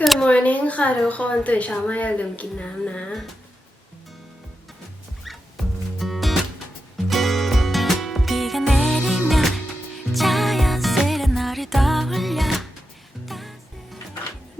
Good morning ค่ะทุกคน ตื่นเช้ามาอย่าลืมกินน้ำนะ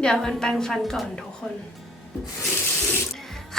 เดี๋ยวมันแปรงฟันก่อนทุกคน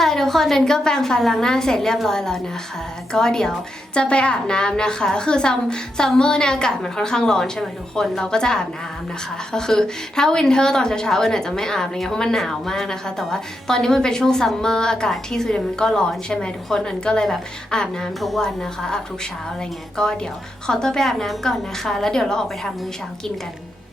ค่ะทุกคนนันก็แปรงฟันล้างหน้าเสร็จเรียบร้อยแล้วนะคะ ก็เดี๋ยวจะไปอาบน้ำนะคะ คือซัมซัมเมอร์เนี่ยอากาศมันค่อนข้างร้อนใช่ไหมทุกคนเราก็จะอาบน้ำนะคะ ก็คือถ้าวินเทอร์ตอนเช้าๆเอออาจะไม่อาบอะไรเงี้ยเพราะมันหนาวมากนะคะ แต่ว่าตอนนี้มันเป็นช่วงซัมเมอร์อากาศที่สวีเดนมันก็ร้อนใช่ไหมทุกคนอันก็เลยแบบอาบน้ำทุกวันนะคะอาบทุกเช้าอะไรเงี้ยก็เดี๋ยวขอตัวไปอาบน้ำก่อนนะคะ แล้วเดี๋ยวเราออกไปทำมื้อเช้ากินกัน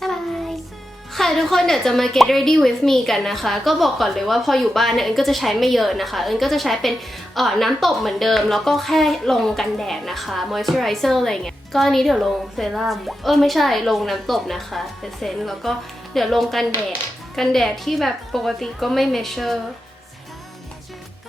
บ๊ายบาย ค่ะทุกคนเดี๋ยวจะมา get ready with me กันนะคะ ก็บอกก่อนเลยว่าพออยู่บ้านเนี่ยเอิญก็จะใช้ไม่เยอะนะคะ เอิญก็จะใช้เป็นเอ่อน้ำตบเหมือนเดิม แล้วก็แค่ลงกันแดดนะคะ moisturizer อะไรเงี้ยก็อันนี้เดี๋ยวลงเซรั่มเออไม่ใช่ลงน้ำตบนะคะเป็นเซนต์แล้วก็เดี๋ยวลงกันแดด กันแดดที่แบบปกติก็ไม่ measure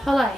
เท่าไหร่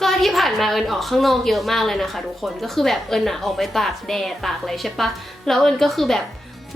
ก็ที่ผ่านมาเอิญออกข้างนอกเยอะมากเลยนะคะ ทุกคนก็คือแบบเอิญอะออกไปตากแดดตากอะไรใช่ปะแล้วเอิญก็คือแบบ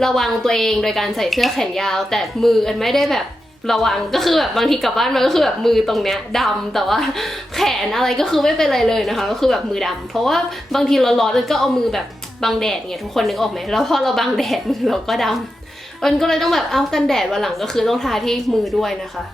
ระวังตัวเองโดยการใส่เสื้อแขนยาว แต่มืออิญไม่ได้แบบระวังก็คือแบบบางทีกลับบ้านมาก็คือแบบมือตรงเนี้ยดำแต่ว่าแขนอะไรก็คือไม่เป็นไรเลยนะคะ ก็คือแบบมือดำเพราะว่าบางทีเราร้อนก็เอามือแบบบังแดดเนี่ยทุกคนนึกออกไหมแล้วพอเราบังแดดมือเราก็ดำเอิญก็เลยต้องแบบเอากันแดดวันหลังก็คือต้องทาที่มือด้วยนะคะ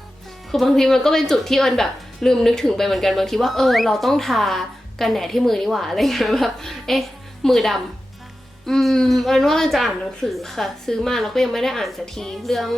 คือบางทีมันก็เป็นจุดที่เอิญแบบลืมนึกถึงไปเหมือนกันบางทีว่าเออเราต้องทากันแดดที่มือนี่หว่าอะไรเงี้ยแบบเอ๊ะมือดำ อืมอิญว่าเราจะอ่านหนังสือค่ะ ซื้อมาแล้วก็ยังไม่ได้อ่านสักทีเรื่อง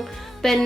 เป็น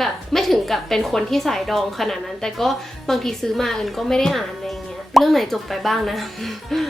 แบบไม่ถึงกับเป็นคนที่สายดองขนาดนั้น แต่ก็บางทีซื้อมาเอิญก็ไม่ได้อ่านอะไรเงี้ยเรื่องไหนจบไปบ้างนะ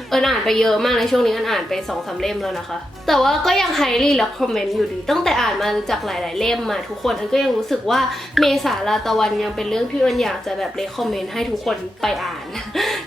เอิญอ่านไปเยอะมากในช่วงนี้เอิญอ่านไปสองสามเล่มแล้วนะคะ แต่ว่าก็ยัง highly recommend อยู่ดี ตั้งแต่อ่านมาจากหลาย ๆ เล่มมาทุกคนเอิญก็ยังรู้สึกว่าเมษาลาตะวันยังเป็นเรื่องที่เอิญอยากจะแบบ recommend ให้ทุกคนไปอ่าน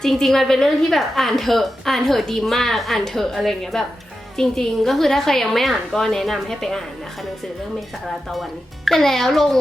จริง ๆ มันเป็นเรื่องที่แบบอ่านเถอะอ่านเถอะดีมากอ่านเถอะอะไรเงี้ยแบบ จริงๆ ก็คือถ้าใครยังไม่อ่านก็แนะนำให้ไปอ่านนะคะ หนังสือเรื่องเมษาลาตะวัน แต่แล้วลง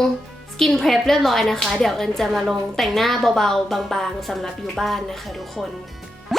สกินเพร p เรียบร้อยนะคะ เดี๋ยวเอิญจะมาลงแต่งหน้าเบาๆ บางๆสำหรับอยู่บ้านนะคะทุกคน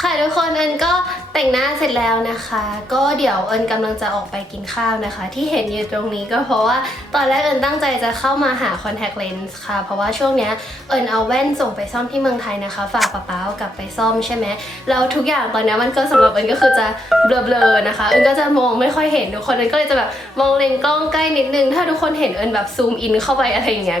ค่ะทุกคนเอิญก็แต่งหน้าเสร็จแล้วนะคะ ก็เดี๋ยวเอิญกำลังจะออกไปกินข้าวนะคะ ที่เห็นอยู่ตรงนี้ก็เพราะว่าตอนแรกเอิญตั้งใจจะเข้ามาหา contact lens ค่ะ เพราะว่าช่วงเนี้ยเอิญเอาแว่นส่งไปซ่อมที่เมืองไทยนะคะ ฝากป๊าป๊ากลับไปซ่อมใช่ไหมแล้วทุกอย่างตอนนี้มันก็สำหรับเอิญก็คือจะเบลอๆนะคะ เอิญก็จะมองไม่ค่อยเห็นทุกคนเอิญก็เลยจะแบบมองเลนกล้องใกล้นิดนึงถ้าทุกคนเห็นเอิญแบบซูมอินเข้าไปอะไรอย่างเงี้ย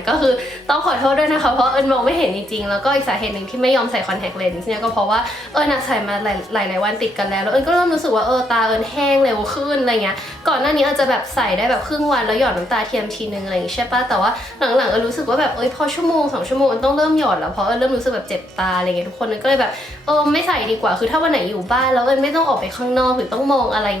ก็คือต้องขอโทษด้วยนะคะเพราะเอิญมองไม่เห็นจริงๆแล้วก็อีกสาเหตุหนึ่งที่ไม่ยอมใส่ contact lens เนี่ยก็เพราะว่าเอิญอะใส่มาหลายหลายหลายวันติดกันแล้วแล้วเอิญก็เริ่มรู้สึกว่าเออตาเอิญแห้งเร็วขึ้นอะไรเงี้ยก่อนหน้านี้อิญจะแบบใส่ได้แบบครึ่งวันแล้วหยอดน้ำตาเทียมทีนึงอะไรอย่างงี้ใช่ปะแต่ว่าหลังๆเอิญรู้สึกว่าแบบเอ้ยพอชั่วโมงสองชั่วโมงเอิญต้องเริ่มหยอดแล้วเพราะเอิญเริ่มรู้สึกแบบเจ็บตาอะไรเงี้ยทุกคนเอิญก็เลยแบบเออไม่ใส่ดีกว่าคือถ้าวันไหนอยู่บ้านแล้วเอิญไม่ต้องออกไปข้างนอกหรือต้องมองอะไรจ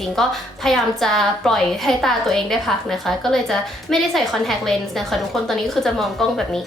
ริง ๆ ก็พยายามจะปล่อยให้ตาตัวเองได้พักนะคะ ก็เลยจะไม่ได้ใส่ contact lens นะคะทุกคนตอนนี้ก็คือจะมองกล้องแบบนี้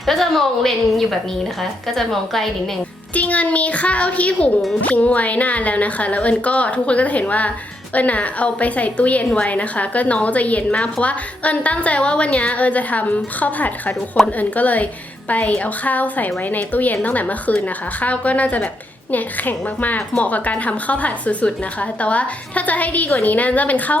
ก็จะมองเลนอยู่แบบนี้นะคะ ก็จะมองใกล้นิดนึงจริงเอิญมีข้าวที่หุงทิ้งไว้นานแล้วนะคะ แล้วเอิญก็ทุกคนก็จะเห็นว่าเอิญอะเอาไปใส่ตู้เย็นไว้นะคะ ก็น้องจะเย็นมากเพราะว่าเอิญตั้งใจว่าวันนี้เอิญจะทำข้าวผัดค่ะทุกคนเอิญก็เลย ไปเอาข้าวใส่ไว้ในตู้เย็นตั้งแต่เมื่อคืนนะคะ ข้าวก็น่าจะแบบเนี่ยแข็งมากๆ เหมาะกับการทำข้าวผัดสุดๆนะคะ แต่ว่าถ้าจะให้ดีกว่านี้น่าจะเป็นข้าว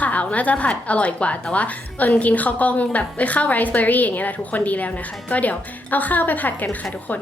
ขาวน่าจะผัดอร่อยกว่า แต่ว่าเอิญกินข้าวกล้องแบบข้าวไรซ์เบอร์รี่อย่างเงี้ยแหละทุกคนดีแล้วนะคะ ก็เดี๋ยวเอาข้าวไปผัดกันค่ะทุกคน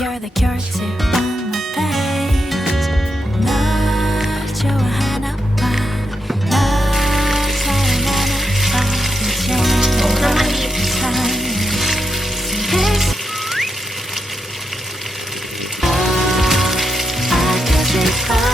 You're the cure to all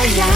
거야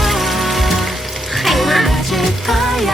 달라질 거야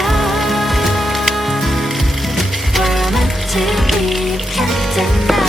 Promise to be captain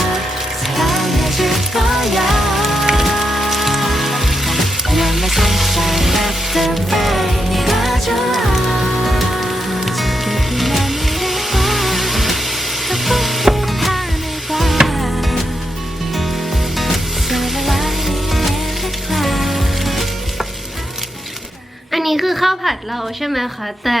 นี้คือข้าวผัดเราใช่ไหมคะ แต่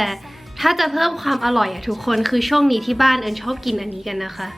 ถ้าจะเพิ่มความอร่อยอะทุกคนคือช่วงนี้ที่บ้านเอิญชอบกินอันนี้กันนะคะ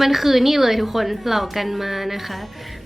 มันคือนี่เลยทุกคนเหล่ากันมานะคะ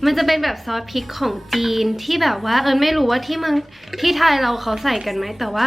มันจะเป็นแบบซอสพริกของจีนที่แบบว่าเอิญไม่รู้ว่าที่เมืองที่ไทยเราเขาใส่กันไหมแต่ว่า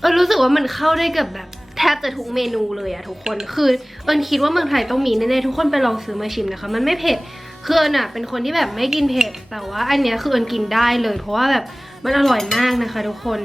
เอิญรู้สึกว่ามันเข้าได้กับแบบแทบจะทุกเมนูเลยอะทุกคนคือเอิญคิดว่าเมืองไทยต้องมีแน่ๆทุกคนไปลองซื้อมาชิมนะคะ มันไม่เผ็ดคือเอิญอะเป็นคนที่แบบไม่กินเผ็ดแต่ว่าอันเนี้ยคือเอิญกินได้เลย เพราะว่าแบบมันอร่อยมากนะคะ ทุกคน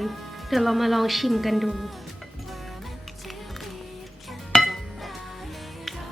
ดี๋ยวเรามาลองชิมกันดู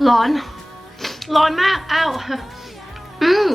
ร้อน ร้อนมาก อ้าว อืม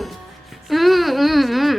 อืมอืมอืม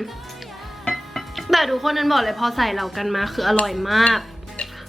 แต่ทุกคนนั้นบอกเลยพอใส่เหล่ากันมา คืออร่อยมาก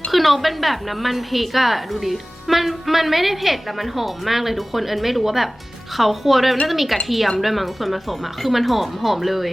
คือน้องเป็นแบบน้ำมันพริกอะดูดิ มัน มันไม่ได้เผ็ดแต่มันหอมมากเลยทุกคน เอิญไม่รู้ว่าแบบเขาคั่วด้วยน่าจะมีกระเทียมด้วยมั้งส่วนผสมอะคือมันหอมหอมเลย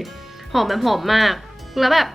หอมแบบหอมมาก แล้วแบบ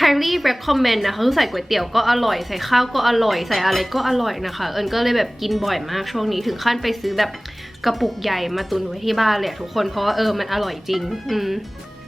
highly recommend นะคะคือใส่ก๋วยเตี๋ยวก็อร่อย ใส่ข้าวก็อร่อย ใส่อะไรก็อร่อยนะคะ เอิญก็เลยแบบกินบ่อยมากช่วงนี้ถึงขั้นไปซื้อแบบกระปุกใหญ่มาตุนไว้ที่บ้านเลยทุกคนเพราะว่าเออมันอร่อยจริง อืม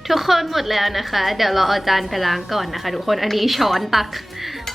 ทุกคนหมดแล้วนะคะ เดี๋ยวเราเอาจานไปล้างก่อนนะคะ ทุกคนอันนี้ช้อนตัก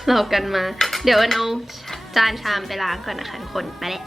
เรากันมา เดี๋ยวเอิญเอาจานชามไปล้างก่อนนะคะทุกคนไปแล้ว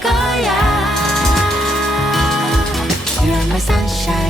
거야 You're my sunshine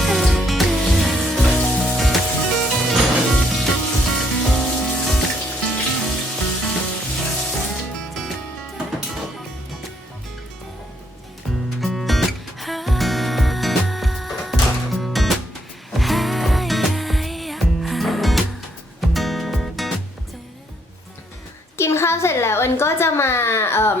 ก็จะมาเอิ่ม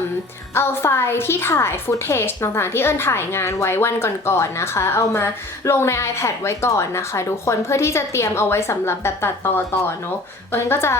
เอาไฟล์ที่ถ่ายฟุตเทจต่างๆ ที่เอิญถ่ายงานไว้วันก่อนๆนะคะ เอามาลงใน iPad ไว้ก่อนนะคะ ทุกคนเพื่อที่จะเตรียมเอาไว้สำหรับแบบตัดต่อต่อเนาะเอิญก็จะ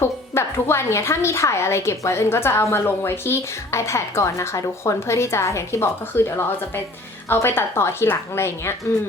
ทุกแบบทุกวันเนี้ยถ้ามีถ่ายอะไรเก็บไว้เอิญก็จะเอามาลงไว้ที่ iPad ก่อนนะคะ ทุกคนเพื่อที่จะอย่างที่บอกก็คือเดี๋ยวเราจะไปเอาไปตัดต่อทีหลังอะไรอย่างเงี้ย อืม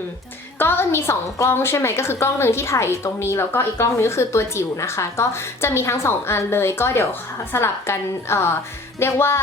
ก็เอิญมี 2 กล้องใช่ไหมก็คือกล้องหนึ่งที่ถ่ายอยู่ตรงนี้ แล้วก็อีกกล้องนึงก็คือตัวจิ๋วนะคะ ก็จะมีทั้ง 2 อันเลย ก็เดี๋ยวสลับกันเอ่อเรียกว่า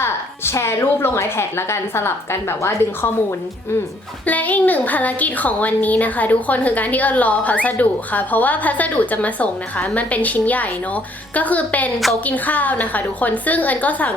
แชร์รูปลง iPad แล้วกันสลับกันแบบว่าดึงข้อมูล อืมและอีกหนึ่งภารกิจของวันนี้นะคะ ทุกคนคือการที่เอิญรอพัสดุค่ะ เพราะว่าพัสดุจะมาส่งนะคะ มันเป็นชิ้นใหญ่เนาะก็คือเป็นโต๊ะกินข้าวนะคะ ทุกคนซึ่งเอิญก็สั่ง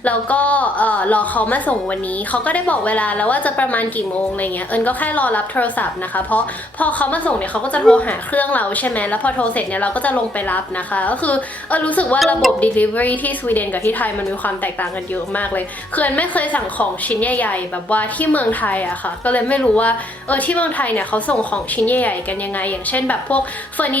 แล้วก็เอ่อรอเขามาส่งวันนี้เขาก็ได้บอกเวลาแล้วว่าจะประมาณกี่โมงอะไรเงี้ยเอิญก็แค่รอรับโทรศัพท์นะคะ เพราะพอเขามาส่งเนี่ยเขาก็จะโทรหาเครื่องเราใช่ไหมแล้วพอโทรเสร็จเนี่ยเราก็จะลงไปรับนะคะ ก็คือเออรู้สึกว่าระบบ delivery ที่สวีเดนกับที่ไทยมันมีความแตกต่างกันเยอะมากเลยคือเอิญไม่เคยสั่งของชิ้นใหญ่ ๆ แบบว่าที่เมืองไทยอะค่ะ ก็เลยไม่รู้ว่าเออที่เมืองไทยเนี่ยเขาส่งของชิ้นใหญ่ ๆ กันยังไง อย่างเช่น แบบพวกเฟอร์นิ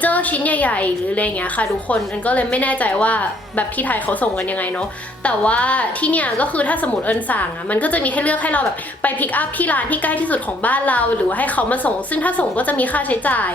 เจอร์ชิ้นใหญ่ ๆ หรืออะไรเงี้ยค่ะทุกคนอิญก็เลยไม่แน่ใจว่าแบบที่ไทยเขาส่งกันยังไงเนาะแต่ว่าที่เนี่ยก็คือถ้าสมมติเอิญสั่งอะมันก็จะมีให้เลือกให้เราแบบไปพิกอัพที่ร้านที่ใกล้ที่สุดของบ้านเรา หรือว่าให้เขามาส่ง ซึ่งถ้าส่งก็จะมีค่าใช้จ่าย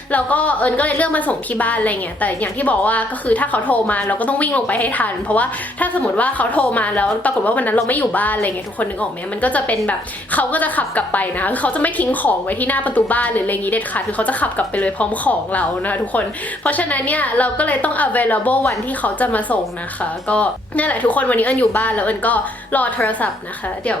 แล้วก็เอิญก็เลยเลือกมาส่งที่บ้านอะไรเงี้ยแต่อย่างที่บอกว่าก็คือถ้าเขาโทรมาเราก็ต้องวิ่งลงไปให้ทัน เพราะว่าถ้าสมมติว่าเขาโทรมาแล้วปรากฏว่าวันนั้นเราไม่อยู่บ้านอะไรเงี้ยทุกคนนึกออกไหมมันก็จะเป็นแบบเขาก็จะขับกลับไปนะเขาจะไม่ทิ้งของไว้ที่หน้าประตูบ้านหรืออะไรอย่างงี้เด็ดขาดคือเขาจะขับกลับไปเลยพร้อมของเรานะคะทุกคน เพราะฉะนั้นเนี่ยเราก็เลยต้อง available วันที่เขาจะมาส่งนะคะ ก็นั่นแหละทุกคนวันนี้เอิญอยู่บ้านแล้วเอิญก็รอโทรศัพท์นะคะ เดี๋ยว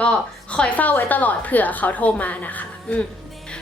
ก็คอยเฝ้าไว้ตลอดเผื่อเขาโทรมานะคะ อืม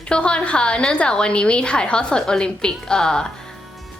ทุกคนคะเนื่องจากวันนี้มีถ่ายทอดสดโอลิมปิกเอ่อ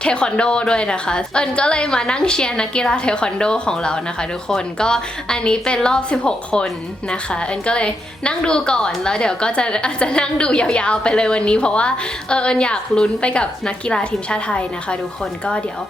เทควันโดด้วยนะคะ เอิญก็เลยมานั่งเชียร์นักกีฬาเทควันโดของเรานะคะ ทุกคนก็อันนี้เป็นรอบ 16 คนนะคะ เอิญก็เลยนั่งดูก่อนแล้วเดี๋ยวก็จะอาจจะนั่งดูยาวๆไปเลยวันนี้ เพราะว่าเออเอิญอยากลุ้นไปกับนักกีฬาทีมชาติไทยนะคะ ทุกคนก็เดี๋ยว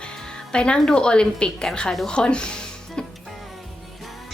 ไปนั่งดูโอลิมปิกกันค่ะทุกคน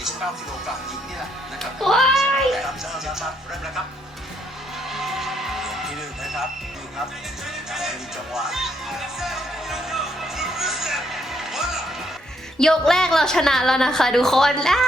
29กิโลกรัมหญิงนี่แหละนะครับว้ายครับเริ่มแล้วครับเริ่มแล้วครับที่หนึ่งนะครับดูครับมีจังหวะยกแรกเราชนะแล้วนะคะทุกคนอ้า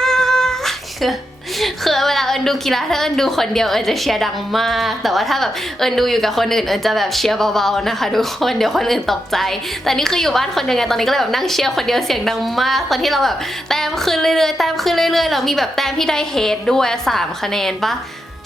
คือเวลาเอิญดูกีฬาถ้าเอิญดูคนเดียวเอิญจะเชียร์ดังมาก แต่ว่าถ้าแบบเอิญดูอยู่กับคนอื่นเอิญจะแบบเชียร์เบาๆนะคะทุกคนเดี๋ยวคนอื่นตกใจ แต่นี่คืออยู่บ้านคนเดียวไงตอนนี้ก็เลยแบบนั่งเชียร์คนเดียวเสียงดังมาก ตอนที่เราแบบแต้มขึ้นเรื่อยๆแต้มขึ้นเรื่อยๆเรามีแบบแต้มที่ได้เฮดด้วยสามคะแนนปะ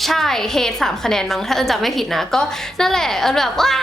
ใช่เฮดสามคะแนนมั้งถ้าเอิญจำไม่ผิดนะก็นั่นแหละเอิญแบบว้า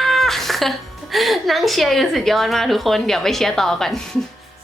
นั่งเชียร์อยู่สุดยอดมากทุกคนเดี๋ยวไปเชียร์ต่อกัน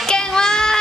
เก่งมาก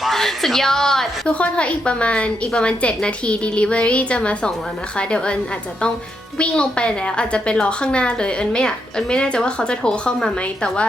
ไปสบายสุดยอด ทุกคนคะอีกประมาณอีกประมาณ 7 นาที Delivery จะมาส่งแล้วนะคะ เดี๋ยวเอิญอาจจะต้องวิ่งลงไปแล้ว อาจจะไปรอข้างหน้าเลยเอิญไม่อยากเอิญไม่แน่ใจว่าเขาจะโทรเข้ามาไหมแต่ว่า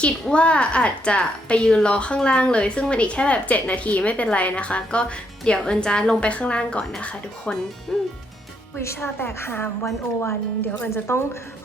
คิดว่าอาจจะไปยืนรอข้างล่างเลย ซึ่งมันอีกแค่แบบ 7 นาทีไม่เป็นไรนะคะ ก็เดี๋ยวเอิญจะลงไปข้างล่างก่อนนะคะ ทุกคนอืมวิชาแบกหามวันโอวันเดี๋ยวเอิญจะต้อง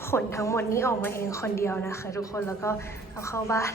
ขนทั้งหมดนี้ออกมาเองคนเดียวนะคะ ทุกคนแล้วก็เอาเข้าบ้าน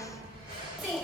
โอ้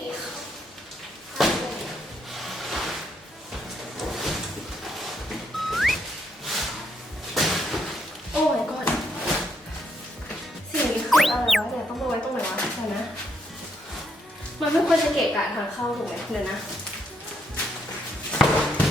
างเข้าถูกไหมเดี๋ยวนะ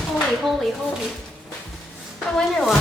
holy holy holy เอาไว้ไหนวะ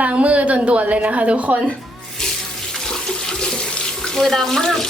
ล้างมือด่วนๆเลยนะคะทุกคน มือดำมาก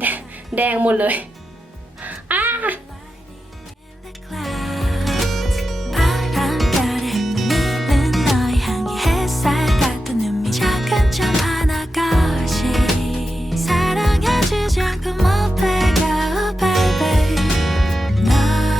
แดงแดงหมดเลย